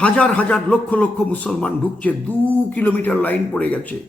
হাজার হাজার লক্ষ লক্ষ মুসলমান ঢুকছে, দু কিলোমিটার লাইন পড়ে গেছে।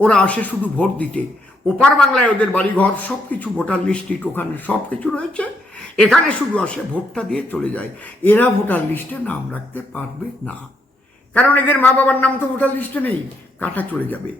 ওরা আসে শুধু ভোট দিতে। ওপার বাংলায় ওদের বাড়িঘর সব কিছু ভোটার লিস্টিট ওখানে সব কিছু রয়েছে। এখানে শুধু আসে ভোটটা দিয়ে চলে যায়। এরা ভোটার লিস্টে নাম রাখতে পারবে না। কারণ এদের মা বাবার নাম তো ভোটার লিস্টে নেই। কাটা চলে যাবে।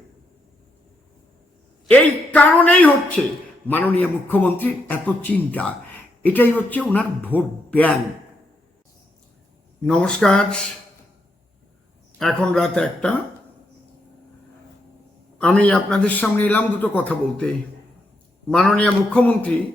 এই কারণেই হচ্ছে, মাননীয় মুখ্যমন্ত্রীর এত চিন্তা। এটাই হচ্ছে ওনার ভোট ব্যাংক নমস্কার। এখন রাত একটা। আমি আপনাদের সামনে এলাম দুটো কথা বলতে। মাননীয় মুখ্যমন্ত্রী,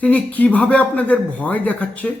তিনি কীভাবে আপনাদের ভয় দেখাচ্ছে?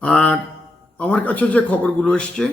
আর আমার কাছে যে খবরগুলো এসছে,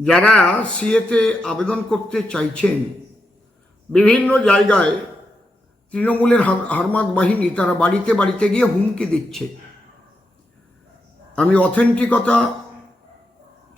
যারা সিএতে আবেদন করতে চাইছেন, বিভিন্ন জায়গায় তৃণমূলের হার- হারমাদ বাহিনী তারা বাড়িতে বাড়িতে গিয়ে হুমকি দিচ্ছে। আমি অথেন্টিকতা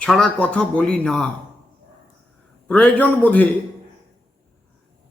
ছাড়া কথা বলি না। প্রয়োজন বোধে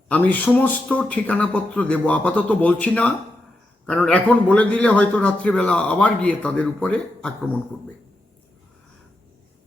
আমি সমস্ত ঠিকানাপত্র দেব। আপাতত বলছি না কারণ এখন বলে দিলে হয়তো রাত্রিবেলা আবার গিয়ে তাদের উপরে আক্রমণ করবে।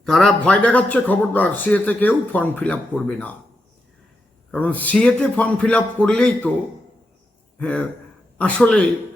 তারা ভয় দেখাচ্ছে খবরদার সিএতে কেউ ফর্ম ফিল আপ করবে না। কারণ সিএতে ফর্ম ফিল আপ করলেই তো হ্যাঁ, আসলে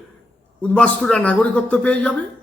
উদ্বাস্তুরা নাগরিকত্ব পেয়ে যাবে।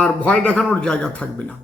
আর ভয় দেখানোর জায়গা থাকবে না।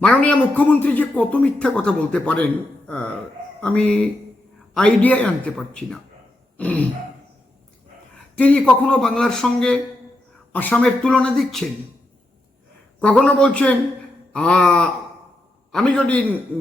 মাননীয় মুখ্যমন্ত্রী যে কত মিথ্যা কথা বলতে পারেন আমি আইডিয়ায় আনতে পারছি না। তিনি কখনো বাংলার সঙ্গে আসামের তুলনা দিচ্ছেন? কখনো বলছেন আমি যদি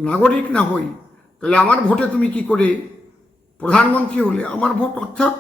নাগরিক না হই, তাহলে আমার ভোটে তুমি কি করে প্রধানমন্ত্রী হলে? আমার ভোট অর্থাৎ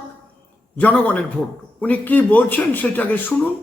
জনগণের ভোট। উনি কি বলছেন সেটাকে শুনুন।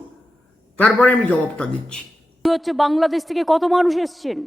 তারপরে আমি জবাবটা দিচ্ছি। হচ্ছে, বাংলাদেশ থেকে কত মানুষ এসছেন?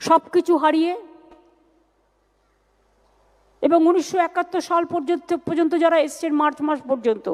সব কিছু হারিয়ে? এবং উনিশশো একাত্তর সাল পর্যন্ত পর্যন্ত যারা এসছেন, মার্চ মাস পর্যন্ত,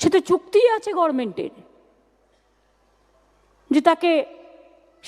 সে তো চুক্তিই আছে গভর্নমেন্টের, যে তাকে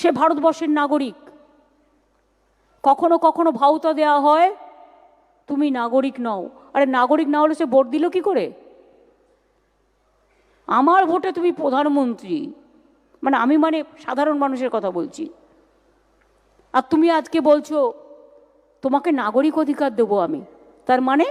সে ভারতবর্ষের নাগরিক। কখনো কখনো ভাউতা দেওয়া হয়, তুমি নাগরিক নও। আরে, নাগরিক না হলে সে ভোট দিল কি করে? আমার ভোটে তুমি প্রধানমন্ত্রী। মানে আমি মানে সাধারণ মানুষের কথা বলছি। আর তুমি আজকে বলছো, তোমাকে নাগরিক অধিকার দেবো আমি। তার মানে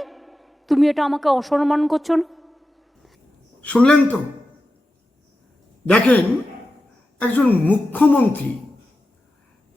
তুমি এটা আমাকে অসম্মান করছ না? শুনলেন তো? দেখেন, একজন মুখ্যমন্ত্রী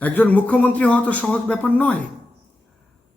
একজন মুখ্যমন্ত্রী হওয়া তো সহজ ব্যাপার নয়।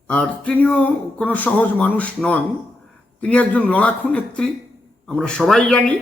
আর তিনিও কোনো সহজ মানুষ নন। তিনি একজন লড়াকু নেত্রী, আমরা সবাই জানি।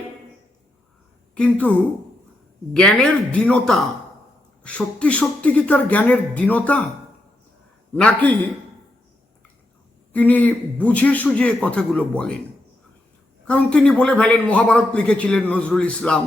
কিন্তু জ্ঞানের দীনতা, সত্যি সত্যি কি তার জ্ঞানের দীনতা? নাকি তিনি বুঝে সুঝে কথাগুলো বলেন? কারণ তিনি বলে ফেলেন, মহাভারত লিখেছিলেন নজরুল ইসলাম।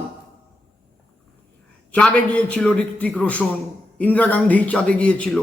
চাঁদে গিয়েছিল ঋত্বিক রোশন, ইন্দিরা গান্ধী চাঁদে গিয়েছিল।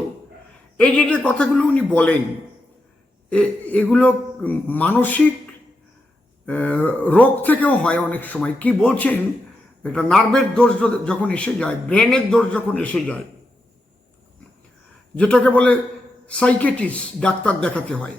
এই যে যে কথাগুলো উনি বলেন এগুলো মানসিক রোগ থেকেও হয় অনেক সময়। কি বলছেন? এটা নার্ভের দোষ যখন এসে যায়, ব্রেনের দোষ যখন এসে যায়, যেটাকে বলে সাইকেটিস ডাক্তার দেখাতে হয়।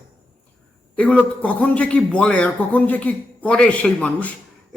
এগুলো কখন যে কি বলে আর কখন যে কি করে সেই মানুষ,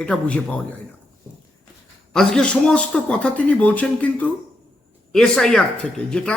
এটা বুঝে পাওয়া যায় না। আজকে সমস্ত কথা তিনি বলছেন কিন্তু এসআইআর থেকে, যেটা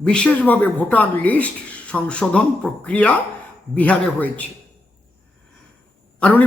বিশেষভাবে ভোটার লিস্ট সংশোধন প্রক্রিয়া বিহারে হয়েছে। আর উনি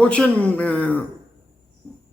বলছেন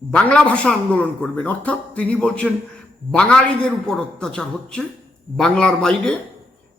বাংলা ভাষা আন্দোলন করবেন। অর্থাৎ তিনি বলছেন, বাঙালিদের উপর অত্যাচার হচ্ছে, বাংলার বাইরে,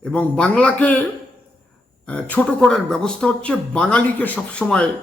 এবং বাংলাকে ছোট করার ব্যবস্থা হচ্ছে, বাঙালিকে সবসময়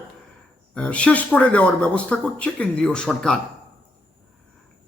শেষ করে দেওয়ার ব্যবস্থা করছে কেন্দ্রীয় সরকার।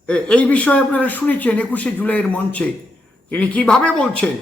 এই বিষয়ে আপনারা শুনেছেন একুশে জুলাইয়ের মঞ্চে তিনি কীভাবে বলছেন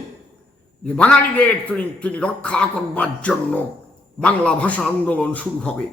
যে বাঙালিদের তিনি তিনি রক্ষা করবার জন্য বাংলা ভাষা আন্দোলন শুরু হবে।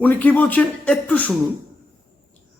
উনি কি বলছেন? একটু শুনুন।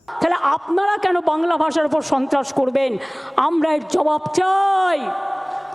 তাহলে আপনারা কেন বাংলা ভাষার উপর সন্ত্রাস করবেন? আমরা এর জবাব চাই।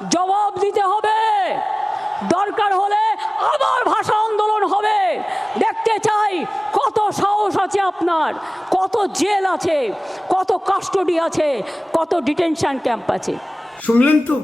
জবাব দিতে হবে। দরকার হলে আবার ভাষা আন্দোলন হবে। দেখতে চাই কত সাহস আছে আপনার, কত জেল আছে, কত কাস্টডি আছে, কত ডিটেনশন ক্যাম্প আছে। শুনলেন তো?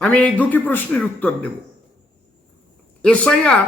আমি এই দুটি প্রশ্নের উত্তর দেব। এসআইআর,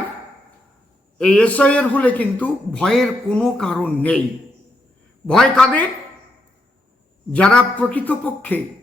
এই এসআইআর হলে কিন্তু ভয়ের কোনো কারণ নেই। ভয় কাদের? যারা প্রকৃতপক্ষে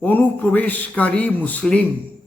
অনুপ্রবেশকারী মুসলিম।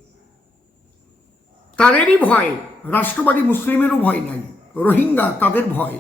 তাদেরই ভয়, রাষ্ট্রবাদী মুসলিমেরও ভয় নাই, রোহিঙ্গা তাদের ভয়।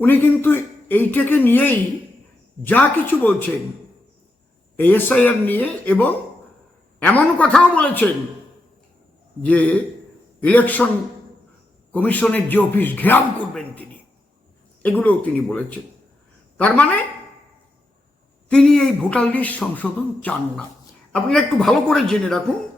উনি কিন্তু এইটাকে নিয়েই যা কিছু বলছেন, এএসআইআর নিয়ে এবং এমন কথাও বলেছেন যে ইলেকশন কমিশনের যে অফিস ঘেরাও করবেন তিনি, এগুলোও তিনি বলেছেন। তার মানে তিনি এই ভোটার লিস্ট সংশোধন চান না। আপনারা একটু ভালো করে জেনে রাখুন।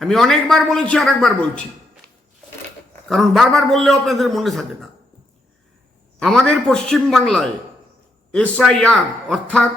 আমি অনেকবার বলেছি আর একবার বলছি। কারণ বারবার বললেও আপনাদের মনে থাকে না। আমাদের পশ্চিম বাংলায় এসআইআর, অর্থাৎ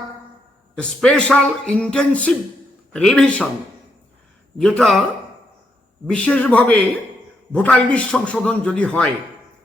স্পেশাল ইন্টেন্সিভ রিভিশন, যেটা বিশেষভাবে ভোটার লিস্ট সংশোধন যদি হয়,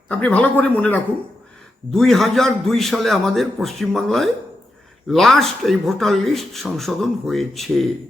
আপনি ভালো করে মনে রাখুন। দুই হাজার দুই সালে আমাদের পশ্চিমবাংলায় লাস্ট এই ভোটার লিস্ট সংশোধন হয়েছে।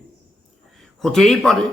হতেই পারে।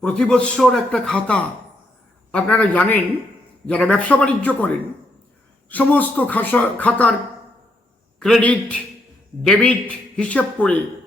প্রতি বৎসর একটা খাতা, আপনারা জানেন, যারা ব্যবসা বাণিজ্য করেন, সমস্ত খাসা, খাতার ক্রেডিট ডেবিট হিসেব করে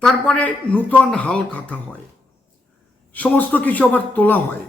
তারপরে নূতন হাল খাতা হয়। সমস্ত কিছু আবার তোলা হয়।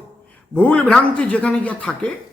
ভুল ভ্রান্তি যেখানে যা থাকে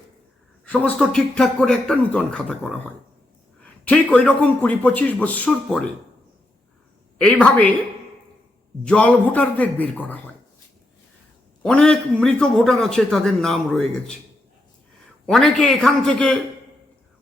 সমস্ত ঠিকঠাক করে একটা নূতন খাতা করা হয়। ঠিক ওই রকম কুড়ি পঁচিশ বৎসর পরে এইভাবে জল ভোটারদের বের করা হয়। অনেক মৃত ভোটার আছে, তাদের নাম রয়ে গেছে। অনেকে এখান থেকে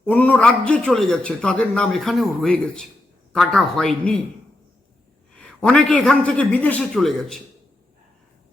অন্য রাজ্যে চলে গেছে, তাদের নাম এখানেও রয়ে গেছে। কাটা হয়নি। অনেকে এখান থেকে বিদেশে চলে গেছে,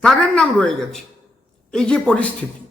তাদের নাম রয়ে গেছে। এই যে পরিস্থিতি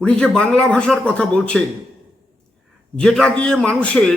উনি যে বাংলা ভাষার কথা বলছেন, যেটা দিয়ে মানুষের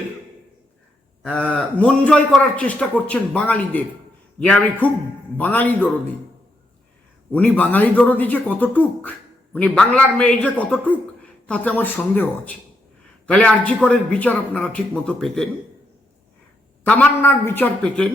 মন জয় করার চেষ্টা করছেন বাঙালিদের, যে আমি খুব বাঙালি দরদি। উনি বাঙালি দরদি যে কতটুক, উনি বাংলার মেয়ে যে কতটুক, তাতে আমার সন্দেহ আছে। তাহলে আরজি করের বিচার আপনারা ঠিক মতো পেতেন, তামান্নার বিচার পেতেন,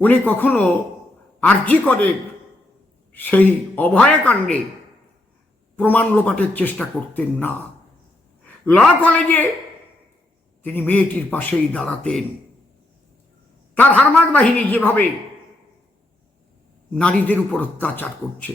উনি কখনো আরজি করের সেই অভয়কাণ্ডে প্রমাণ লোপাটের চেষ্টা করতেন না। ল কলেজে তিনি মেয়েটির পাশেই দাঁড়াতেন। তার হারমাদ বাহিনী যেভাবে নারীদের উপর অত্যাচার করছে,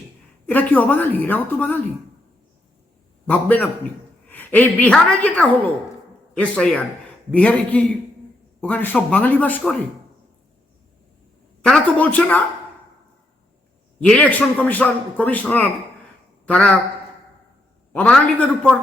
এরা কি অবাঙালি? এরাও তো বাঙালি। ভাববেন আপনি। এই বিহারে যেটা হলো, এসআইআর, বিহারে কি ওখানে সব বাঙালি বাস করে? তারা তো বলছে না। ইলেকশন কমিশন কমিশনার তারা অবাঙালিদের উপর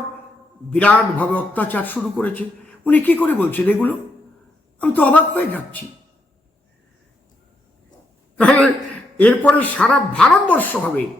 বিরাটভাবে অত্যাচার শুরু করেছে। উনি কি করে বলছেন এগুলো? আমি তো অবাক হয়ে যাচ্ছি। তাহলে এরপরে সারা ভারতবর্ষ হবে।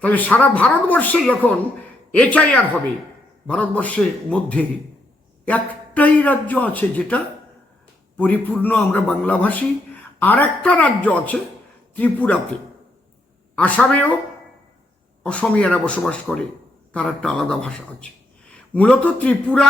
তাহলে সারা ভারতবর্ষে যখন এইচআইআর হবে, ভারতবর্ষের মধ্যে একটাই রাজ্য আছে যেটা পরিপূর্ণ আমরা বাংলাভাষী, আর একটা রাজ্য আছে ত্রিপুরাতে। আসামেও অসমীয়ারা বসবাস করে। তার একটা আলাদা ভাষা আছে। মূলত ত্রিপুরা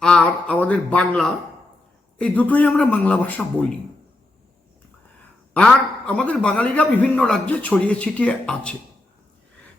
আর আমাদের বাংলা, এই দুটোই আমরা বাংলা ভাষা বলি। আর আমাদের বাঙালিরা বিভিন্ন রাজ্যে ছড়িয়ে ছিটিয়ে আছে।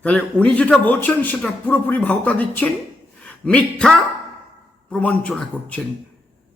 তাহলে উনি যেটা বলছেন, সেটা পুরোপুরি ভাওতা দিচ্ছেন, মিথ্যা প্রমাঞ্চনা করছেন।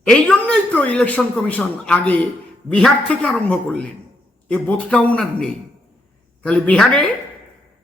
এই জন্যই তো ইলেকশন কমিশন আগে বিহার থেকে আরম্ভ করলেন। এ বোধটাও ওনার নেই। তাহলে বিহারে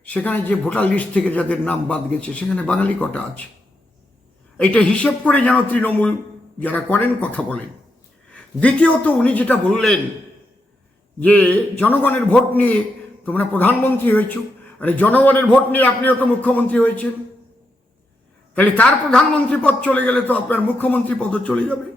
সেখানে যে ভোটার লিস্ট থেকে যাদের নাম বাদ গেছে, সেখানে বাঙালি কটা আছে? এটা হিসেব করে যেন তৃণমূল যারা করেন কথা বলেন। দ্বিতীয়ত উনি যেটা বললেন যে, জনগণের ভোট নিয়ে তোমরা প্রধানমন্ত্রী হয়েছ, আরে জনগণের ভোট নিয়ে আপনিও তো মুখ্যমন্ত্রী হয়েছেন। তাহলে তার প্রধানমন্ত্রী পদ চলে গেলে তো আপনার মুখ্যমন্ত্রী পদও চলে যাবে।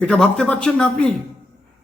এটা ভাবতে পারছেন না আপনি?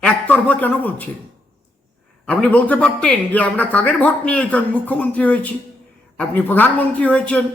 একতরফা কেন বলছেন? আপনি বলতে পারতেন যে আমরা তাদের ভোট নিয়ে মুখ্যমন্ত্রী হয়েছি? আপনি প্রধানমন্ত্রী হয়েছেন।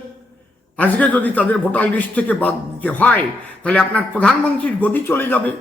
আজকে যদি তাদের ভোটার লিস্ট থেকে বাদ দিতে হয়, তাহলে আপনার প্রধানমন্ত্রীর গদি চলে যাবে।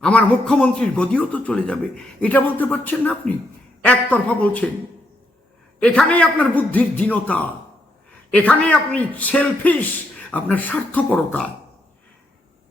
আমার মুখ্যমন্ত্রীর গদিও তো চলে যাবে। এটা বলতে পারছেন না আপনি? একতরফা বলছেন। এখানেই আপনার বুদ্ধির দীনতা। এখানেই আপনি সেলফিশ আপনার স্বার্থপরতা।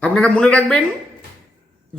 আপনারা মনে রাখবেন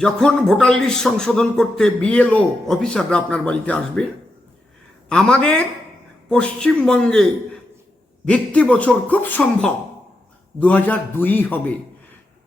যখন ভোটার লিস্ট সংশোধন করতে বিএলও অফিসাররা আপনার বাড়িতে আসবে, আমাদের পশ্চিমবঙ্গে ভিত্তি বছর খুব সম্ভব দু দুই হবে।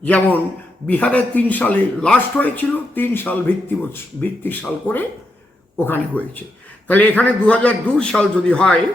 যেমন বিহারে তিন সালে লাস্ট হয়েছিল, তিন সাল ভিত্তি ভিত্তি সাল করে ওখানে হয়েছে। তাহলে এখানে দু দুই সাল যদি হয়,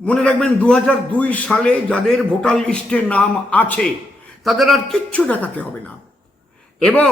মনে রাখবেন দু দুই সালে যাদের ভোটার লিস্টে নাম আছে, তাদের আর কিচ্ছু দেখাতে হবে না। এবং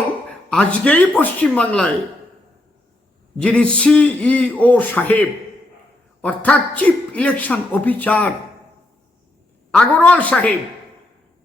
আজকেই পশ্চিমবাংলায় যিনি সিইও সাহেব অর্থাৎ চিফ ইলেকশন অফিসার আগরওয়াল সাহেব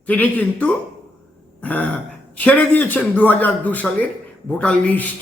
তিনি কিন্তু আহ, ছেড়ে দিয়েছেন দু হাজার দু সালের ভোটার লিস্ট।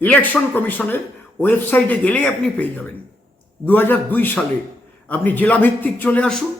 ইলেকশন কমিশনের ওয়েবসাইটে গেলেই আপনি পেয়ে যাবেন। দু হাজার দুই সালে আপনি জেলা ভিত্তিক চলে আসুন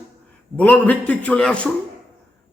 ব্লক ভিত্তিক চলে আসুন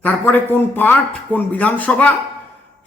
তারপরে কোন পার্ট কোন বিধানসভা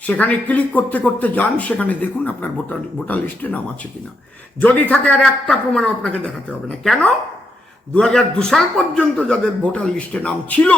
সেখানে ক্লিক করতে করতে যান, সেখানে দেখুন আপনার ভোটার ভোটার লিস্টে নাম আছে কিনা। যদি থাকে আর একটা প্রমাণও আপনাকে দেখাতে হবে না। কেন? দু হাজার দু সাল পর্যন্ত যাদের ভোটার লিস্টে নাম ছিল,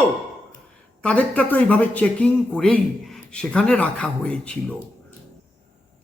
তাদেরটা তো এইভাবে চেকিং করেই সেখানে রাখা হয়েছিল।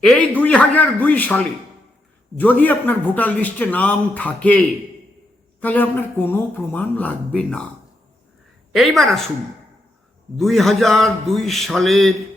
এই দুই হাজার দুই সালে যদি আপনার ভোটার লিস্টে নাম থাকে, তাহলে আপনার কোনো প্রমাণ লাগবে না। এইবার আসুন দুই হাজার দুই সালের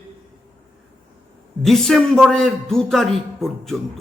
ডিসেম্বরের দু তারিখ পর্যন্ত।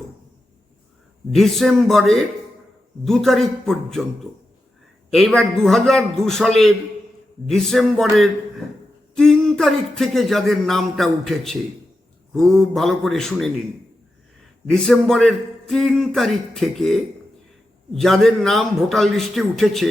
ডিসেম্বরের দু তারিখ পর্যন্ত। এইবার দু হাজার দু সালের ডিসেম্বরের তিন তারিখ থেকে যাদের নামটা উঠেছে, খুব ভালো করে শুনে নিন। ডিসেম্বরের তিন তারিখ থেকে যাদের নাম ভোটার লিস্টে উঠেছে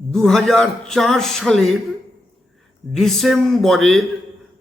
দু হাজার চার সালের ডিসেম্বরের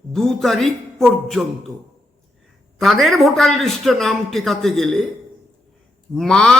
দু তারিখ পর্যন্ত। তাদের ভোটার লিস্টে নাম টেকাতে গেলে মা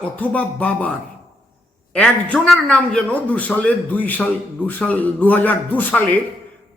অথবা বাবার একজনের নাম যেন দু সালের দুই সাল, দু সাল, দু হাজার দু সালের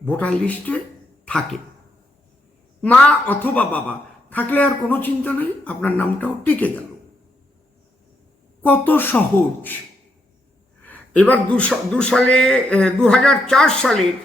ভোটার লিস্টে থাকে। মা অথবা বাবা থাকলে আর কোনো চিন্তা নেই, আপনার নামটাও টিকে গেল। কত সহজ। এবার দু সালে দু হাজার চার সালের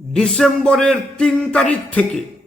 ডিসেম্বরের তিন তারিখ থেকে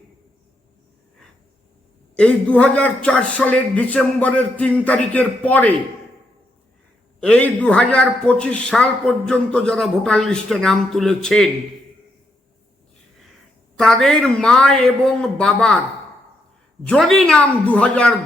এই দু সালের ডিসেম্বরের তিন তারিখের পরে, এই দু সাল পর্যন্ত যারা ভোটার লিস্টে নাম তুলেছেন, তাদের মা এবং বাবার যদি নাম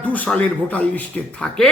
দু সালের ভোটার লিস্টে থাকে,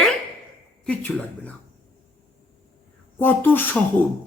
কিচ্ছু লাগবে না। কত সহজ।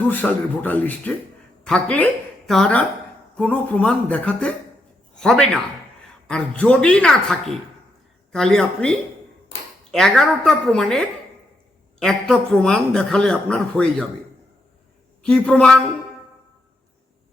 দু সালের ভোটার লিস্টে থাকলে তার কোনো প্রমাণ দেখাতে হবে না। আর যদি না থাকে, তাহলে আপনি এগারোটা প্রমাণের একটা প্রমাণ দেখালে আপনার হয়ে যাবে। কি প্রমাণ?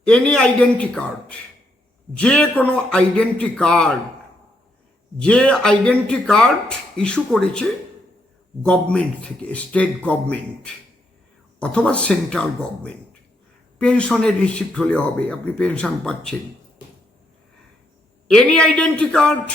এনি আইডেন্টি কার্ড যে কোনো আইডেন্টি কার্ড যে আইডেন্টি কার্ড ইস্যু করেছে গভর্নমেন্ট থেকে স্টেট গভর্নমেন্ট অথবা সেন্ট্রাল গভর্নমেন্ট পেনশনের রিসিপ্ট হলে হবে, আপনি পেনশন পাচ্ছেন। Any identity card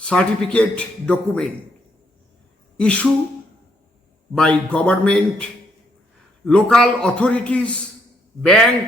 certificate document issue by government local authorities bank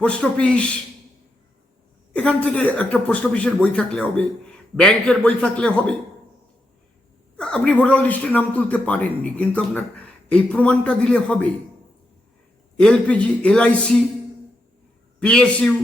post office এখান থেকে একটা পোস্ট অফিসের বই থাকলে হবে, ব্যাংকের বই থাকলে হবে। আপনি ভোটার লিস্টে নাম তুলতে পারেননি, কিন্তু আপনার এই প্রমাণটা দিলে হবে। এলপিজি, এলআইসি, পিএসইউ,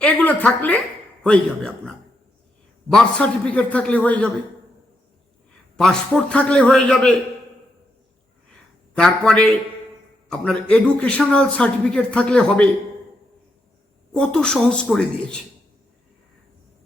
এগুলো থাকলে হয়ে যাবে আপনার। বার্থ সার্টিফিকেট থাকলে হয়ে যাবে। পাসপোর্ট থাকলে হয়ে যাবে। তারপরে আপনার এডুকেশনাল সার্টিফিকেট থাকলে হবে। কত সহজ করে দিয়েছে।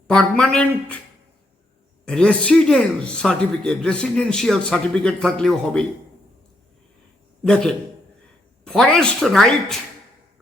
Permanent residence certificate residential certificate থাকলেও হবে। দেখেন ফরেস্ট রাইট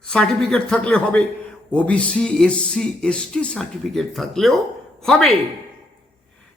সার্টিফিকেট থাকলে হবে। ওবিসি এসসি এসটি সার্টিফিকেট থাকলেও হবে।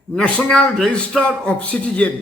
ন্যাশনাল রেজিস্টার অফ সিটিজেন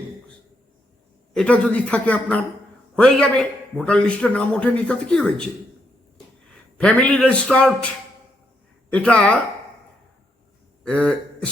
এটা যদি থাকে আপনার, হয়ে যাবে। ভোটার লিস্টে নাম ওঠেনি, তাতে কী হয়েছে? ফ্যামিলি রেজিস্টার্ড এটা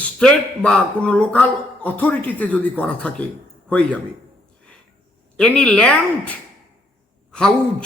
স্টেট বা কোনো লোকাল অথরিটিতে যদি করা থাকে, হয়ে যাবে। Any land house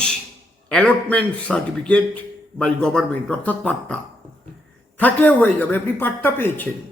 allotment certificate by government অর্থাৎ পাট্টা। থাকলেও হয়ে যাবে, আপনি পাট্টা পেয়েছেন।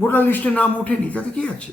ভোটার লিস্টে নাম ওঠেনি, তাতে কি আছে?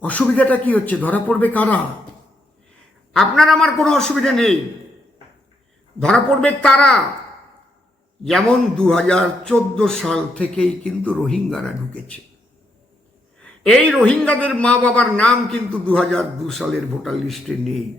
অসুবিধাটা কি হচ্ছে? ধরা পড়বে কারা? আপনার আমার কোনো অসুবিধা নেই। ধরা পড়বে তারা। যেমন দু হাজার চোদ্দ সাল থেকেই কিন্তু রোহিঙ্গারা ঢুকেছে। এই রোহিঙ্গাদের মা বাবার নাম কিন্তু দু সালের ভোটার লিস্টে নেই।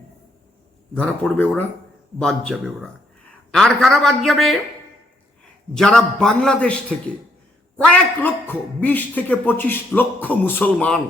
ধরা পড়বে ওরা, বাদ যাবে ওরা। আর কারা বাদ যাবে? যারা বাংলাদেশ থেকে কয়েক লক্ষ, বিশ থেকে পঁচিশ লক্ষ মুসলমান,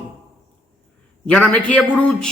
যারা মেটিয়ে বুরুজ,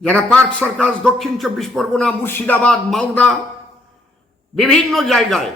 যারা পার্ক সার্কাস, দক্ষিণ চব্বিশ পরগনা, মুর্শিদাবাদ, মালদা, বিভিন্ন জায়গায়,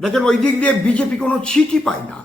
দেখেন ওই দিক দিয়ে বিজেপি কোনো ছিটই পায় না।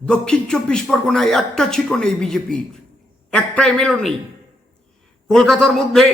দক্ষিণ চব্বিশ পরগনায় একটা ছিটও নেই বিজেপির একটা এমএলও নেই। কলকাতার মধ্যে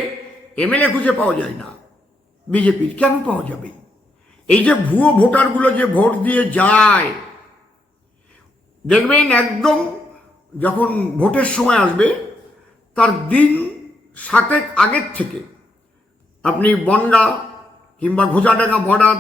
এমএলএ খুঁজে পাওয়া যায় না, বিজেপির কেন পাওয়া যাবে? এই যে ভুয়ো ভোটারগুলো যে ভোট দিয়ে যায়, দেখবেন একদম যখন ভোটের সময় আসবে, তার দিন সাতেক আগের থেকে আপনি বনগা কিংবা ঘোষাডাঙ্গা বর্ডার,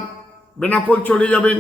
বেনাপোল চলে যাবেন,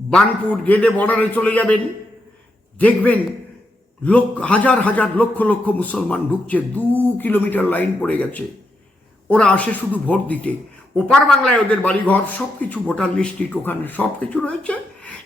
বানপুর গেদে বর্ডারে চলে যাবেন, দেখবেন লোক, হাজার হাজার, লক্ষ লক্ষ মুসলমান ঢুকছে, দু কিলোমিটার লাইন পড়ে গেছে। ওরা আসে শুধু ভোট দিতে। ওপার বাংলায় ওদের বাড়িঘর সব কিছু ভোটার লিস্টিট ওখানে সব কিছু রয়েছে।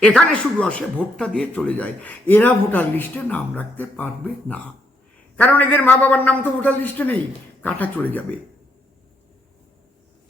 এখানে শুধু আসে ভোটটা দিয়ে চলে যায়। এরা ভোটার লিস্টে নাম রাখতে পারবে না। কারণ এদের মা বাবার নাম তো ভোটার লিস্টে নেই, কাটা চলে যাবে।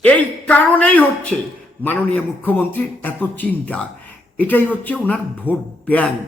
এই কারণেই হচ্ছে মাননীয় মুখ্যমন্ত্রীর এত চিন্তা। এটাই হচ্ছে ওনার ভোট ব্যাংক।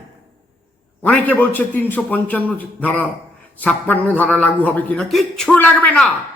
অনেকে বলছে তিনশো পঞ্চান্ন ধারা, ছাপ্পান্ন ধারা লাগু হবে কিনা, কিচ্ছু লাগবে না।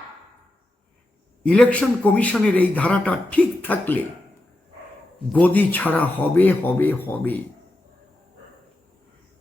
ইলেকশন কমিশনের এই ধারাটা ঠিক থাকলে গদি ছাড়া হবে হবে হবে।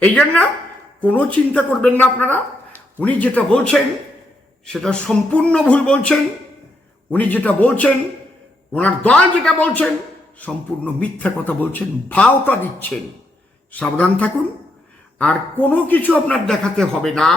এই জন্য কোনো চিন্তা করবেন না আপনারা। উনি যেটা বলছেন, সেটা সম্পূর্ণ ভুল বলছেন। উনি যেটা বলছেন, ওনার দল যেটা বলছেন, সম্পূর্ণ মিথ্যা কথা বলছেন, ভাওতা দিচ্ছেন। সাবধান থাকুন। আর কোনো কিছু আপনার দেখাতে হবে না।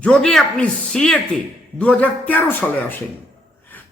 যদি আপনি সিএতে দু হাজার তেরো সালে আসেন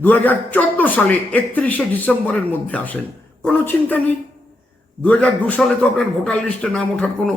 দু হাজার চোদ্দ সালে একত্রিশে ডিসেম্বরের মধ্যে আসেন। কোনো চিন্তা নেই। দু সালে তো আপনার ভোটার লিস্টে নাম ওঠার কোনো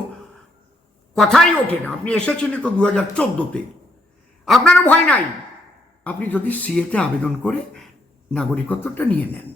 কথাই ওঠে না। আপনি এসেছিলেন তো দু হাজার চোদ্দোতে। আপনারও ভয় নাই। আপনি যদি সিএতে আবেদন করে নাগরিকত্বটা নিয়ে নেন,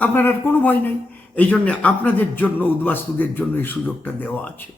আপনার আর কোনো ভয় নাই। এই জন্য আপনাদের জন্য, উদ্বাস্তুদের জন্য এই সুযোগটা দেওয়া আছে।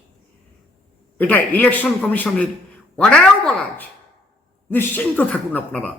এটা ইলেকশন কমিশনের অর্ডারেও বলা আছে। নিশ্চিন্ত থাকুন আপনারা।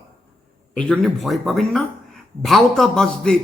এই জন্যে ভয় পাবেন না। ভাওতাবাজদের,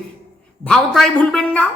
ভাওতায় ভুলবেন না।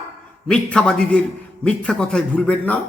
মিথ্যাবাদীদের, মিথ্যা কথায় ভুলবেন না।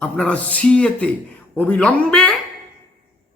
আপনারা সিএতে অবিলম্বে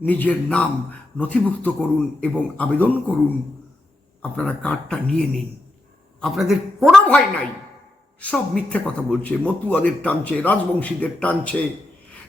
নিজের নাম নথিভুক্ত করুন এবং আবেদন করুন। আপনারা কার্ডটা নিয়ে নিন। আপনাদের কোনো ভয় নাই। সব মিথ্যে কথা বলছে। মতুয়াদের টানছে, রাজবংশীদের টানছে,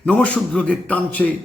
নমশূদ্রদের টানছে।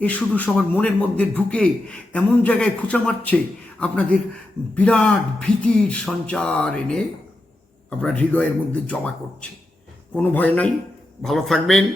এ শুধু সবার মনের মধ্যে ঢুকে এমন জায়গায় খোঁচা মারছে আপনাদের বিরাট ভীতির সঞ্চার এনে আপনার হৃদয়ের মধ্যে জমা করছে। কোনো ভয় নাই, ভালো থাকবেন,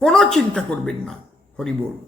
কোনো চিন্তা করবেন না, হরি বল।